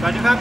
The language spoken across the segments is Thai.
เอ๋สวัสดีครับ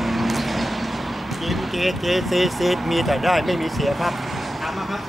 จิมเจเจเซเซมีแต่ได้ไม่มีเสียครับตามมาครับ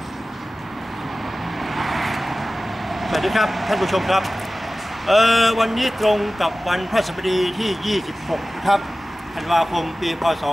สวัสดีครับท่านผู้ชมครับ เออวันนี้ตรงกับวันพฤหัสบดีที่ 26 ครับธันวาคมปีพศ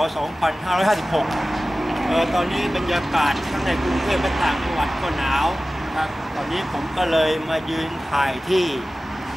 2556 เออตอนนี้บรรยากาศทั้งในกรุงเทพและต่างจังหวัดก็หนาวนะครับ ตอนนี้ผมก็เลยมายืนถ่ายที่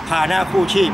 พาหนะคู่ชีพ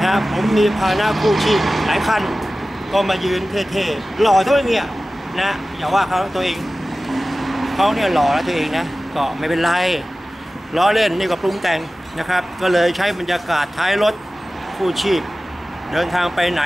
นะครับผมมีพาหนะคู่ชีพหลายคัน ก็มายืนเท่ๆหล่อเท่านี้ยนะอย่าว่าเขาตัวเองเขาเนี่ยหล่อแล้วตัวเองนะก็ไม่เป็นไรล้อเล่นนี่ก็ปรุงแต่งนะครับ ก็เลยใช้บรรยากาศท้ายรถคู่ชีพ เดินทางไปไหน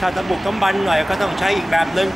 ถ้าตะบุกตำบันหน่อยก็ต้องใช้อีกแบบหนึ่ง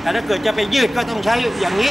แต่ถ้าเกิดจะไปยืดก็ต้องใช้อย่างนี้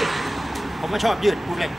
ผมไม่ชอบยืดพูดเล่น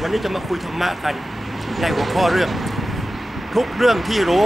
วันนี้จะมาคุยธรรมะกันในหัวข้อเรื่อง ทุกเรื่องที่รู้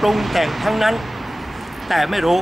ปรุงแต่งทั้งนั้น แต่ไม่รู้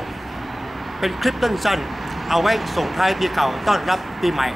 เป็นคลิปสั้นๆ เอาไว้ส่งท้ายปีเก่าต้อนรับปีใหม่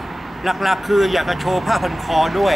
หลักๆ คืออยากจะโชว์ผ้าพันคอด้วย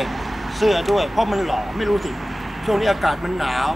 เสื้อด้วย เพราะมันหล่อไม่รู้สิช่วงนี้อากาศมันหนาว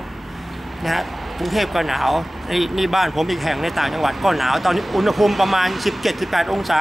นะฮะกรุงเทพก็หนาวนี่นี่บ้านผมอีกแห่งในต่างจังหวัดก็หนาว ตอนนี้อุณหภูมิประมาณ 17-18 องศา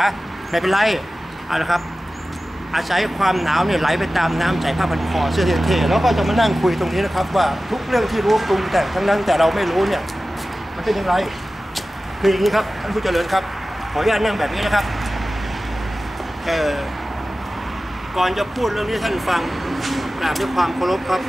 ไม่เป็นไรเอาละครับ อาศัยความหนาวเนี่ยไหลไปตามน้ำใส่ผ้าพันคอเสื้อเท่ๆแล้วก็จะมานั่งคุยตรงนี้นะครับว่าทุกเรื่องที่รู้ปรุงแต่งทั้งนั้นแต่เราไม่รู้เนี่ย มันเป็นอย่างไร คืออย่างนี้ครับท่านผู้เจริญครับ ขออนุญาตนั่งแบบนี้นะครับเอ่อก่อนจะพูดเรื่องนี้ท่านฟังกราบด้วยความเคารพครับ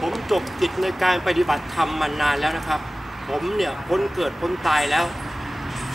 ผมจบกิจในการปฏิบัติธรรมมานานแล้วนะครับ ผมเนี่ยพ้นเกิดพ้นตายแล้ว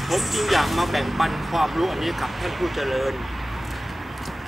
ผมจึงอยากมาแบ่งปันความรู้อันนี้กับท่านผู้เจริญ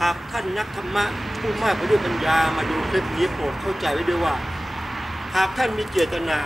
หากท่านนักธรรมะผู้มากไปด้วยปัญญามาดูคลิปนี้โปรดเข้าใจไว้ด้วยว่า หากท่านมีเจตนา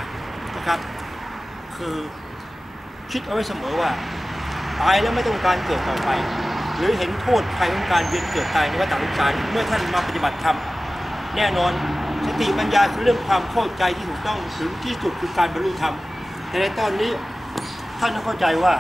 นะครับ คือ คิดเอาไว้เสมอว่า ตายแล้วไม่ต้องการเกิดต่อไป หรือเห็นโทษภัยของการเวียนเกิดตายในวัฏสงสารเมื่อท่านมาปฏิบัติธรรมแน่นอนสติปัญญาคือเรื่องความเข้าใจที่ถูกต้องถึงที่สุดคือการบรรลุธรรมแต่ในตอนนี้ท่านต้องเข้าใจว่า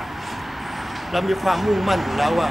เรามีความมุ่งมั่นอยู่แล้วว่า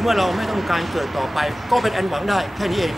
เมื่อเราไม่ต้องการเกิดต่อไป ก็เป็นอันหวังได้แค่นี้เอง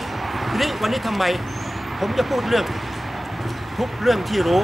ทีนี้วันนี้ทำไมผมจะพูดเรื่องทุกเรื่องที่รู้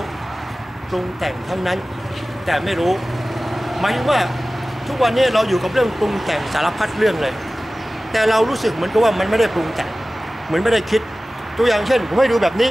ปรุงแต่งทั้งนั้น แต่ไม่รู้ มายถึงว่าทุกวันนี้เราอยู่กับเรื่องปรุงแต่งสารพัดเรื่องเลย แต่เรารู้สึกเหมือนกับว่ามันไม่ได้ปรุงแต่งเหมือนไม่ได้คิด ตัวอย่างเช่น ผมให้ดูแบบนี้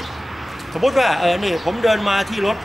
สมมติว่าเออนี่ผมเดินมาที่รถ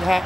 นะฮะ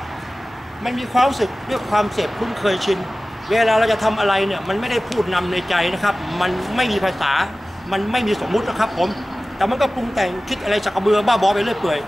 มันมีความรู้สึกด้วยความเสพคุ้นเคยชิน เวลาเราจะทำอะไรเนี่ยมันไม่ได้พูดนำในใจนะครับ มันไม่มีภาษา มันไม่มีสมมุตินะครับผม แต่มันก็ปรุงแต่งคิดอะไรสักเบือบ้าบอไปเรื่อยเปื่อย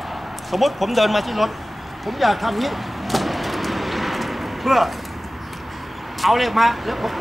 สมมติผมเดินมาที่รถ ผมอยากทำนี้ เพื่อ เอาเลขมาแล้วผม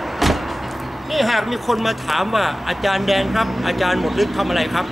นี่หากมีคนมาถามว่าอาจารย์แดนครับ อาจารย์หมดฤทธิ์ทำอะไรครับ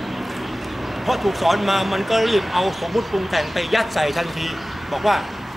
เพราะถูกสอนมามันก็รีบเอาสมมติปรุงแต่งไปยัดใส่ทันที บอกว่า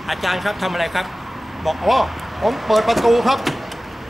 อาจารย์ครับทำอะไรครับ บอกอ๋อผมเปิดประตูครับ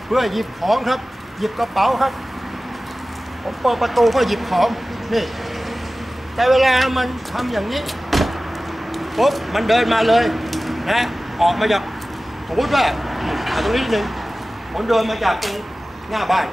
เพื่อหยิบของครับ หยิบกระเป๋าครับ ผมเปิดประตูเพื่อหยิบของนี่แต่เวลามันทำอย่างนี้ปุ๊บมันเดินมาเลยนะออกมาจากสมมติว่าเอาตรงนี้นิดนึง ผมเดินมาจากตรงหน้าบ้าน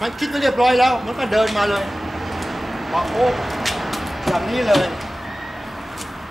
มันคิดไว้เรียบร้อยแล้ว มันก็เดินมาเลยบอกโอ้แบบนี้เลย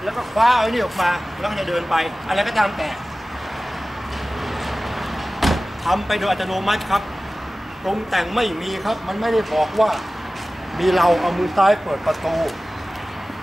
แล้วก็คว้าเอาไอ้นี่ออกมา แล้วก็จะเดินไป อะไรก็ตามแต่ทำไปโดยอัตโนมัติครับปรุงแต่งไม่มีครับ มันไม่ได้บอกว่า มีเราเอามือซ้ายเปิดประตู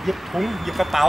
หยิบถุงหยิบกระเป๋า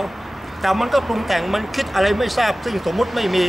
แต่มันก็ปรุงแต่งมันคิดอะไรไม่ทราบ ซึ่งสมมุติไม่มี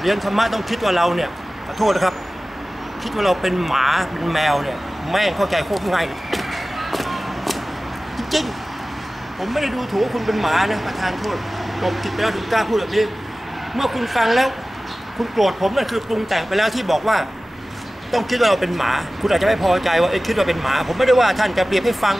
เรียนธรรมะต้องคิดว่าเราเนี่ย ขอโทษนะครับ คิดว่าเราเป็นหมาเป็นแมวเนี่ย แม่งเข้าใจโคตรง่ายจริงๆ ผมไม่ได้ดูถูกว่าคุณเป็นหมานะประธานโทษผมผิดไปแล้วถึงกล้าพูดแบบนี้ เมื่อคุณฟังแล้ว คุณโกรธผมนั่นคือปรุงแต่งไปแล้วที่บอกว่า ต้องคิดว่าเราเป็นหมา คุณอาจจะไม่พอใจว่าเอ้คิดว่าเป็นหมา ผมไม่ได้ว่าท่านจะเปรียบให้ฟัง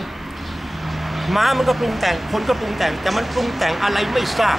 หมามันก็ปรุงแต่งคนก็ปรุงแต่งแต่มันปรุงแต่งอะไรไม่ทราบ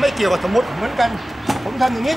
ไม่เกี่ยวกับสมมติเหมือนกัน ผมทำอย่างนี้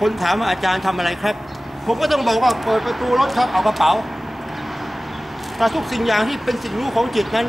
คนถามว่าอาจารย์ทำอะไรครับ ผมก็ต้องบอกว่าเปิดประตูรถครับเอากระเป๋าแต่ทุกสิ่งอย่างที่เป็นสิ่งรู้ของจิตนั้น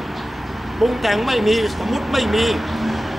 ปรุงแต่งไม่มีสมมติไม่มี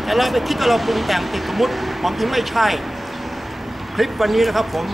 แต่เราไปคิดว่าเราปรุงแต่งติดสมมติความจริงไม่ใช่ คลิปวันนี้นะครับ ผม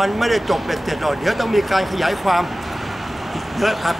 มันไม่ได้จบเป็นเสร็จหรอกเดี๋ยวต้องมีการขยายความอีกเยอะครับ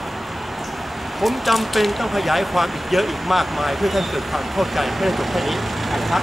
ผมจำเป็นต้องขยายความอีกเยอะอีกมากมาย เพื่อท่านเกิดความเข้าใจไม่ได้จบแค่นี้นะครับ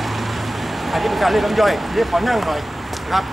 อันนี้เป็นการเล่นน้ำย่อยเรียกขอนั่งหน่อยครับ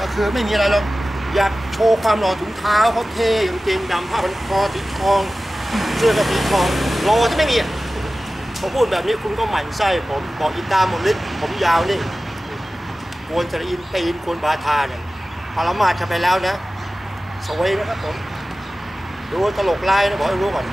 ก็คือไม่มีอะไรหรอกอยากโชว์ความหล่อถุงเท้าเขาเท่กางเกงดำผ้าพันคอสีทองเสื้อกระสีทองรอที่ไม่มีผมพูดแบบนี้คุณก็หมั่นไส้ผมบอกอีตาหมดฤทธิ์ผมยาวนี่กวนสระอินตีนกวนบาทาเนี่ยปรมาจะไปแล้วนะสวยนะครับผมดูตลกไลายนะบอกให้รู้ก่อน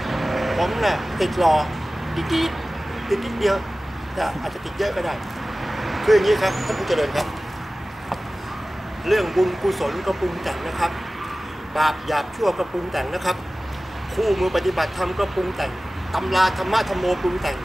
ผมเนี่ยติดรอติดติดติดนิดเดียวแต่อาจจะติดเยอะก็ได้ คืออย่างนี้ครับท่านผู้เจริญครับ เรื่องบุญกุศลก็ปรุงแต่งนะครับ บาปหยาบชั่วก็ปรุงแต่งนะครับ คู่มือปฏิบัติธรรมก็ปรุงแต่งตำราธรรมะธรรมโมปรุงแต่ง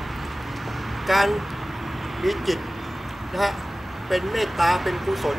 การมีจิตนะฮะเป็นเมตตาเป็นกุศล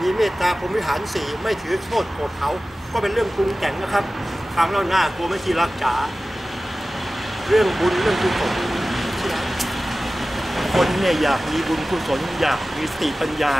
มีเมตตาพรหมวิหารสี่ไม่ถือโทษโกรธเขาก็เป็นเรื่องปรุงแต่งนะครับฟังแล้วน่ากลัวไม่ชีรักจ๋าเรื่องบุญเรื่องกุศลคนเนี่ยอยากมีบุญกุศลอยากมีสติปัญญา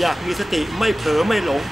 อยากมีสติไม่เผลอไม่หลง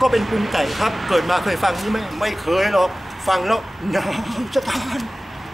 ก็เป็นปรุงแต่งครับ เกิดมาเคยฟังนี้ไหมไม่เคยหรอก ฟังแล้วหนาวจะทาน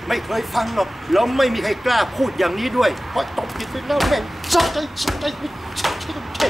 ไม่เคยฟังหรอกแล้วไม่มีใครกล้าพูดอย่างนี้ด้วยเพราะตกผิดไปแล้วแม่งสะใจสะใจไม่สะใจต้องเท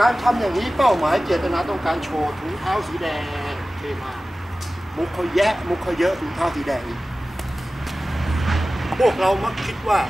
การทำอย่างนี้เป้าหมายเจตนาต้องการโชว์ถุงเท้าสีแดงเทมามุกเขาแยะมุกเขาเยอะถุงเท้าสีแดงอีกพวกเรามักคิดว่า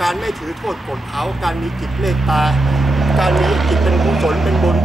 การไม่ถือโทษกรธเขาการมีจิตเมตตา การมีจิตเป็นกุศลเป็นบุญ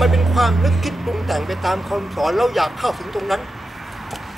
มันเป็นความนึกคิดปรุงแต่งไปตามคำสอนแล้วอยากเข้าถึงตรงนั้น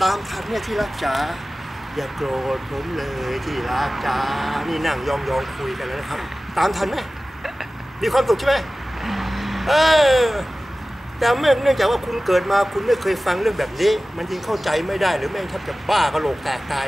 ตามทันเนี่ยที่รักจ๋าอย่าโกรธผมเลยที่รักจ๋านี่นั่งยองยองคุยกันแล้วนะครับ ตามทันไหมมีความสุขใช่ไหมเออแต่เมื่อเนื่องจากว่าคุณเกิดมาคุณไม่เคยฟังเรื่องแบบนี้ มันจึงเข้าใจไม่ได้หรือแม่งแทบจะบ้ากระโหลกแตกตาย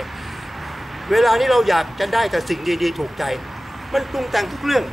เวลานี้เราอยากจะได้แต่สิ่งดีๆ ถูกใจ มันปรุงแต่งทุกเรื่อง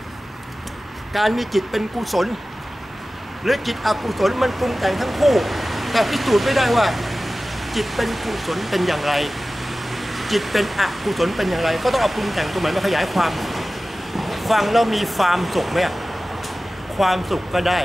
การมีจิตเป็นกุศล หรือจิตอกุศลมันปรุงแต่งทั้งคู่ แต่พิสูจน์ไม่ได้ว่า จิตเป็นกุศลเป็นอย่างไร จิตเป็นอกุศลเป็นอย่างไร ก็ต้องเอาปรุงแต่งตัวใหม่มาขยายความ ฟังแล้วมีความสุขไหมความสุขก็ได้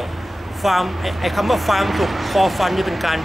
ความไอ้ไอคำว่าความสุขฟอฟันนี่เป็นการ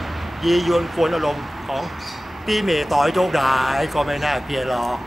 ยียวนกวนอารมณ์ของตีเมต่อยโจกดายก็ไม่น่าเกลียดหรอก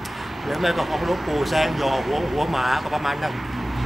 หรือไม่ก็ของหลวงปู่แซงยอหัวหัวหมาก็ประมาณนั้น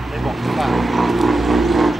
เลยบอกว่า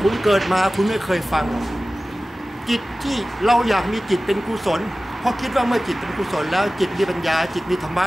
คุณเกิดมาคุณไม่เคยฟัง จิตที่เราอยากมีจิตเป็นกุศลเพราะคิดว่าเมื่อจิตเป็นกุศลแล้วจิตมีปัญญาจิตมีธรรมะ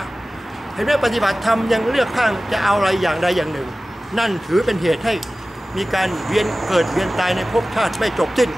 เห็นไหมปฏิบัติธรรมยังเลือกข้างจะเอาอะไรอย่างใดอย่างหนึ่ง นั่นถือเป็นเหตุให้มีการเวียนเกิดเวียนตายในภพชาติไม่จบสิ้น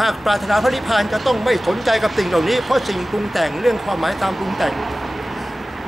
หากปรารถนาพระนิพพานจะต้องไม่สนใจกับสิ่งเหล่านี้ เพราะสิ่งปรุงแต่งเรื่องความหมายตามปรุงแต่ง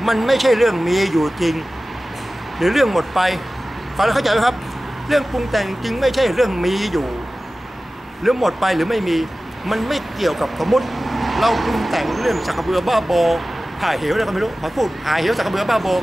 มันไม่ใช่เรื่องมีอยู่จริง หรือเรื่องหมดไป ฟังแล้วเข้าใจไหมครับ เรื่องปรุงแต่งจริงไม่ใช่เรื่องมีอยู่ หรือหมดไปหรือไม่มีมันไม่เกี่ยวกับสมมติ เราปรุงแต่งเรื่องสักกระเบือบ้าบอหาเหวอะไรก็ไม่รู้ขอพูดหาเหวสักกระเบือบ้าบอ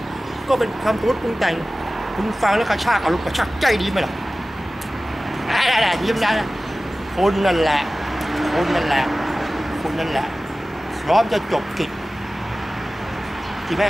ก็เป็นความสมมติปรุงแต่งคุณฟังแล้วกระชากอารมณ์กระชากใจดีไหมล่ะได้ได้ได้ยิ้มได้คุณนั่นแหละคุณนั่นแหละคุณนั่นแหละพร้อมจะจบกิจจริงไหม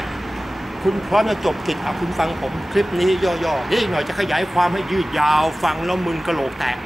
คุณพร้อมจะจบกิจอะคุณฟังผมคลิปนี้ย่อๆนี่หน่อยจะขยายความให้ยืดยาวฟังแล้วมึนกระโหลกแตก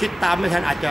คิดตามไม่ทันอาจจะ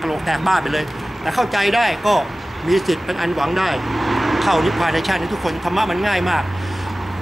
กระโหลกแตกบ้าไปเลย แต่เข้าใจได้ก็มีสิทธิ์เป็นอันหวังได้ เข้านิพพานในชาตินี้ทุกคนธรรมะมันง่ายมาก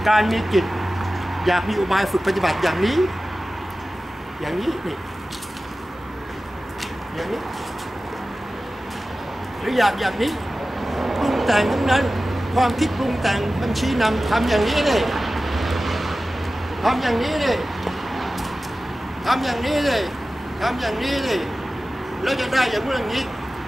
การมีจิตอยากมีอุบายฝึกปฏิบัติอย่างนี้ อย่างนี้นี่อย่างนี้ หรืออยากอย่างนี้ปรุงแต่งทั้งนั้น ความคิดปรุงแต่งมันชี้นำทำอย่างนี้เลยทำอย่างนี้เลยทำอย่างนี้เลยทำอย่างนี้เลยแล้วจะได้อย่างนู้นอย่างนี้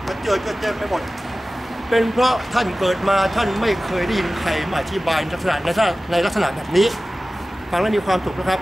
กระเจิดกระเจิงไปหมด เป็นเพราะท่านเกิดมาท่านไม่เคยได้ยินใครมาอธิบายลักษณะในลักษณะในลักษณะแบบนี้ฟังแล้วมีความสุขนะครับ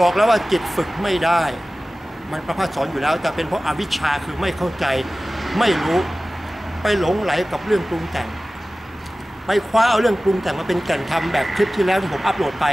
บอกแล้วว่าจิตฝึกไม่ได้ มันประพาสสอนอยู่แล้ว แต่เป็นเพราะอาวิชชาคือไม่เข้าใจไม่รู้ไปหลงไหลกับเรื่องปรุงแต่ง ไปคว้าเอาเรื่องปรุงแต่งมาเป็นแก่นธรรมแบบคลิปที่แล้วที่ผมอัปโหลดไป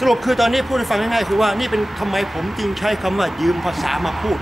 สรุปคือตอนนี้พูดให้ฟังง่ายๆคือว่านี่เป็นทำไมผมจึงใช้คำว่ายืมภาษามาพูด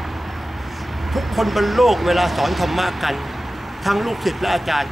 ทุกคนบนโลกเวลาสอนธรรมะกัน ทั้งลูกศิษย์และอาจารย์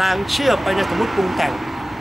ต่างเชื่อไปในสมมติปรุงแต่ง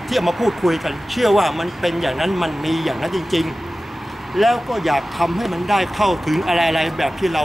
ที่เอามาพูดคุยกัน เชื่อว่ามันเป็นอย่างนั้นมันมีอย่างนั้นจริง ๆ แล้วก็อยากทำให้มันได้เข้าถึงอะไรๆแบบที่เรา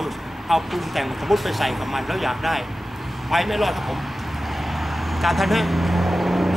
เอาปรุงแต่งสมมติไปใส่กับมันแล้วอยากได้ไปไม่รอดครับผม การท่านห้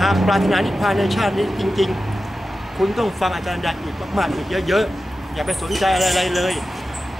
หากปรารถนานิพพานในชาตินี้จริง ๆ คุณต้องฟังอาจารย์ดันอีกมากๆอีกเยอะๆ อย่าไปสนใจอะไรๆเลย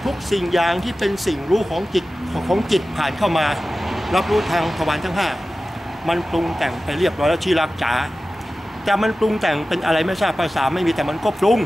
ทุกสิ่งอย่างที่เป็นสิ่งรู้ของจิตของจิตผ่านเข้ามา รับรู้ทางทวารทั้งห้ามันปรุงแต่งไปเรียบร้อยแล้วชีรักจ๋าแต่มันปรุงแต่งเป็นอะไรไม่ทราบภาษาไม่มีแต่มันก็ปรุง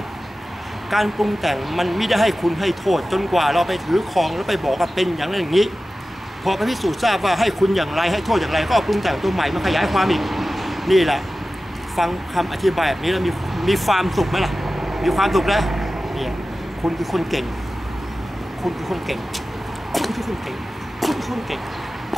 การปรุงแต่งมันไม่ได้ให้คุณให้โทษจนกว่าเราไปถือครองแล้วไปบอกว่าเป็นอย่างนั้นอย่างนี้ พอไปพิสูจน์ทราบว่าให้คุณอย่างไรให้โทษอย่างไรก็ปรุงแต่งตัวใหม่มาขยายความอีกนี่แหละ ฟังคำอธิบายแบบนี้แล้วมีมีความสุขไหมล่ะ มีความสุขนะเนี่ยคุณคือคนเก่ง คุณคือคนเก่ง คุณคือคนเก่ง คุณคือคนเก่ง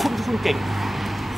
คุณคือคนเก่ง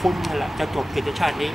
คุณนั่นแหละจะจบกิจชาตินี้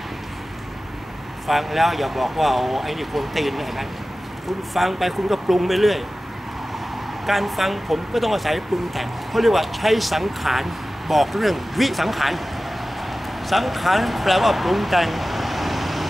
ฟังแล้วอย่าบอกว่าโอ้ไอ้นี่คนตีนนะเห็นไหมคุณฟังไปคุณก็ปรุงไปเรื่อย การฟังผมก็ต้องอาศัยปรุงแต่งเขาเรียกว่าใช้สังขาร บอกเรื่องวิสังขารสังขารแปลว่าปรุงแต่ง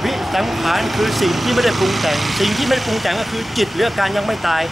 วิสังขารคือสิ่งที่ไม่ได้ปรุงแต่ง สิ่งที่ไม่ได้ปรุงแต่งก็คือจิตหรืออาการยังไม่ตาย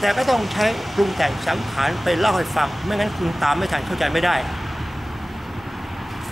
แต่ก็ต้องใช้ปรุงแต่งสังขารไปเล่าให้ฟัง ไม่งั้นคุณตามไม่ทันเข้าใจไม่ได้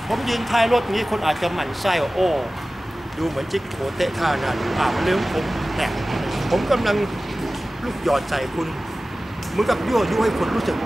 ผมยืนท้ายรถนี้คนอาจจะหมั่นไส้ว่าโอ้ดูเหมือนจิ๊กโขเตะท่านะอ่ามันเรื่องผมเนี่ผมกำลังลูกหยอดใส่คุณเหมือนกับยั่วยุให้คนรู้สึก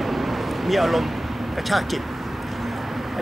มีอารมณ์กระชากจิต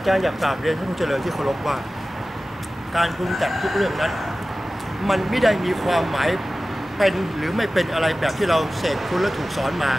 อาจารย์อยากกราบเรียนท่านผู้เจริญที่เคารพว่า การปรุงแต่งทุกเรื่องนั้น มันไม่ได้มีความหมายเป็นหรือไม่เป็นอะไรแบบที่เราเสพคุณและถูกสอนมา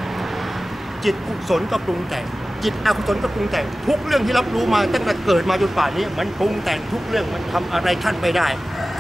จิตกุศลก็ปรุงแต่ง จิตอกุศลก็ปรุงแต่งทุกเรื่องที่รับรู้มาตั้งแต่เกิดมาจนป่านนี้ มันปรุงแต่งทุกเรื่องมันทำอะไรท่านไม่ได้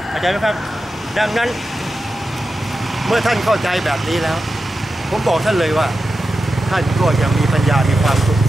เข้าใจไหมครับ ดังนั้น เมื่อท่านเข้าใจแบบนี้แล้ว ผมบอกท่านเลยว่า ท่านก็ยังมีปัญญามีความสุข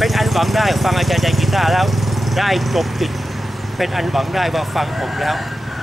เป็นอันหวังได้ฟังอาจารย์ใจกีตาร์แล้ว ได้จบจิต เป็นอันหวังได้ว่าฟังผมแล้ว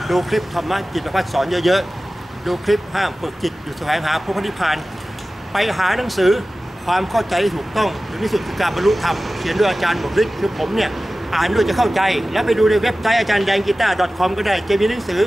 ดูคลิปธรรมะจิตประพัฒสอนเยอะๆ ดูคลิปห้ามฝึกจิตอยู่แสวงหาพระพุทธนิพานไปหาหนังสือความเข้าใจที่ถูกต้องถึงที่สุดคือการบรรลุธรรมเขียนด้วยอาจารย์บทฤทธิ์คือผมเนี่ยอ่านด้วยจะเข้าใจ แล้วไปดูในเว็บไซต์อาจารย์แดงกีตาร์ .com ก็ได้จะมีหนังสือ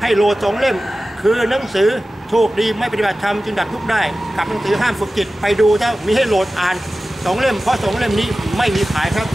ให้โหลดสองเล่ม คือหนังสือโชคดีไม่ปฏิบัติธรรมจึงดับทุกข์ได้ กับหนังสือห้ามฝึกจิตไปดูถ้ามีให้โหลดอ่าน สองเล่มเพราะสองเล่มนี้ไม่มีขายครับ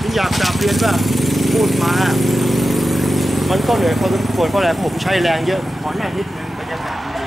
ผมอยากกราบเรียนว่าพูดมา มันก็เหนื่อยพอสมควรเพราะอะไรผมใช้แรงเยอะ ขอหน้านิดนึงบรรยากาศดี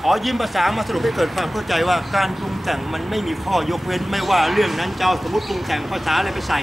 ขอยิ้มภาษามาสรุปให้เกิดความเข้าใจว่าการปรุงแต่งมันไม่มีข้อยกเว้น ไม่ว่าเรื่องนั้นจะเอาสมมติปรุงแต่งภาษาอะไรไปใส่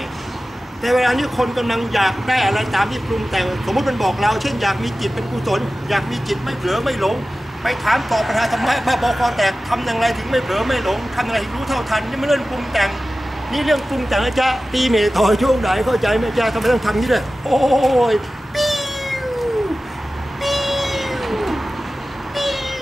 แต่เวลานี้คนกำลังอยากได้อะไรตามที่ปรุงแต่ง สมมติมันบอกเรา เช่นอยากมีจิตเป็นกุศลอยากมีจิตไม่เผลอไม่หลง ไปถามต่อประธานธรรมะพระบคแตกทำอย่างไรถึงไม่เผลอไม่หลงทำอย่างไรถึงรู้เท่าทันนี่ไมันเรื่องปรุงแต่ง นี่เรื่องปรุงแต่งนะจ๊ะตีเมย์ถอยช่วงไหนเข้าใจไหมจ๊ะทำไมต้องทำนี้ด้วยโอ้ยปิ้วปิ้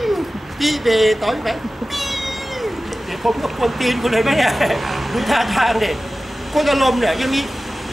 วพี่เบย์ต่อยไปเดี๋ยวผมก็ควรตีนคุณเลยไหมเนี่ยดูท่าทางเด็กคนอารมณ์เนี่ยยังมี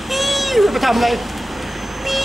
ปิ้วมาทำอะไรปิ้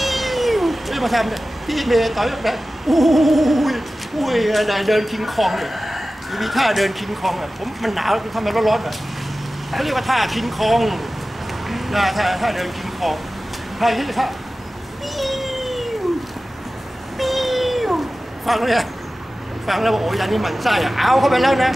วไม่มาทำเนี่ยพี่เบย์ต่อยไปอุ้ย อุ้ยอะไรเดินคิงคองเนี่ยมีท่าเดินคิงคองอะผมมันหนาวทำไมร้อนๆอะเขาเรียกว่าท่าคิงคองนะท่าท่าเดินคิงคองท่าที่ท่าปิ้วปิ้วฟังเลยอะฟังแล้วบอกโอ้ยอันนี้หมันไส้อะเอาเข้าไปแล้วนะ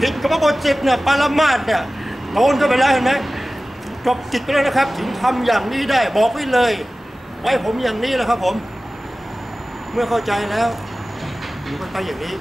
ผิดกับพระบทสิบเนี่ยปารามาสเนี่ยโดนเข้าไปแล้วเห็นไหมจบจิตไปแล้วนะครับ ถึงทำอย่างนี้ได้บอกไว้เลย ไว้ผมอย่างนี้แหละครับผม เมื่อเข้าใจแล้ว อยู่กันไปอย่างนี้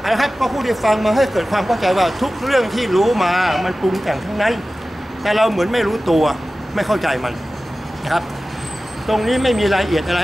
เอาละครับก็พูดให้ฟังมาให้เกิดความเข้าใจว่าทุกเรื่องที่รู้มามันปรุงแต่งทั้งนั้น แต่เราเหมือนไม่รู้ตัวไม่เข้าใจมันนะครับ ตรงนี้ไม่มีรายละเอียดอะไร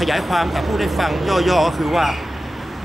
ขยายความแต่พูดให้ฟังย่อๆก็คือว่า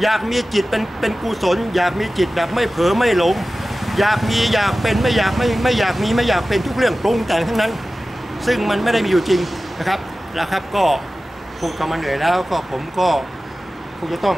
อยากมีจิตเป็นเป็นกุศล อยากมีจิตแบบไม่เผลอไม่หลงอยากมีอยากเป็นไม่อยากไม่ไม่อยากมีไม่อยากเป็นทุกเรื่องปรุงแต่งทั้งนั้น ซึ่งมันไม่ได้มีอยู่จริงนะครับแล้วครับก็พูดกันมาเหนื่อยแล้วก็ผมก็คงจะต้อง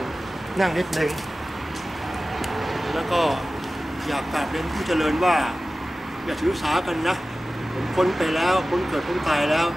นั่งนิดนึงแล้วก็อยากกราบเรียนผู้เจริญว่า อย่าถือสากันนะ ผมพ้นไปแล้วพ้นเกิดพ้นตายแล้ว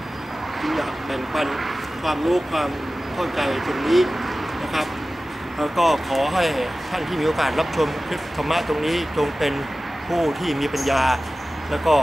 จึงอยากแบ่งปันความรู้ความเข้าใจตรงนี้นะครับ แล้วก็ขอให้ท่านที่มีโอกาสรับชมคลิปธรรมะตรงนี้จงเป็นผู้ที่มีปัญญา แล้วก็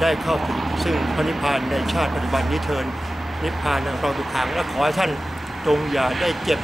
ได้เข้าถึงซึ่งพระนิพพานในชาติปัจจุบันนี้เทินนิพพานในเราทุกครั้งและขอให้ท่านจงอย่าได้เจ็บ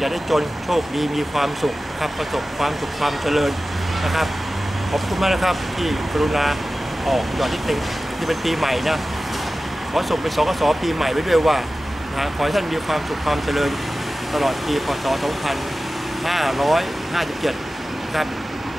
อย่าได้จนโชคดีมีความสุขครับประสบความสุขความเจริญนะครับ ขอบคุณมากนะครับที่กรุณาออกหยอดนิดนึงที่เป็นปีใหม่นะขอส่งเป็นสกสปีใหม่ไว้ด้วยว่านะฮะขอให้ท่านมีความสุขความเจริญตลอดปีพศ 2557 ครับ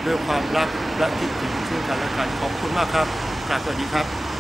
ด้วยความรักและคิดถึงซึ่งกันและกันขอบคุณมากครับกราบสวัสดีครับ